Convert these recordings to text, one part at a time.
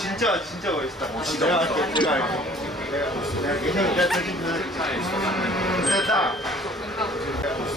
진짜 진짜 멋있다. 어, 내가 할게. 내가 할게. 내가 그, 음, 내가 예전에 내가 터진 그 됐다.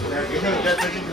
내가 예전에 내가 터진 그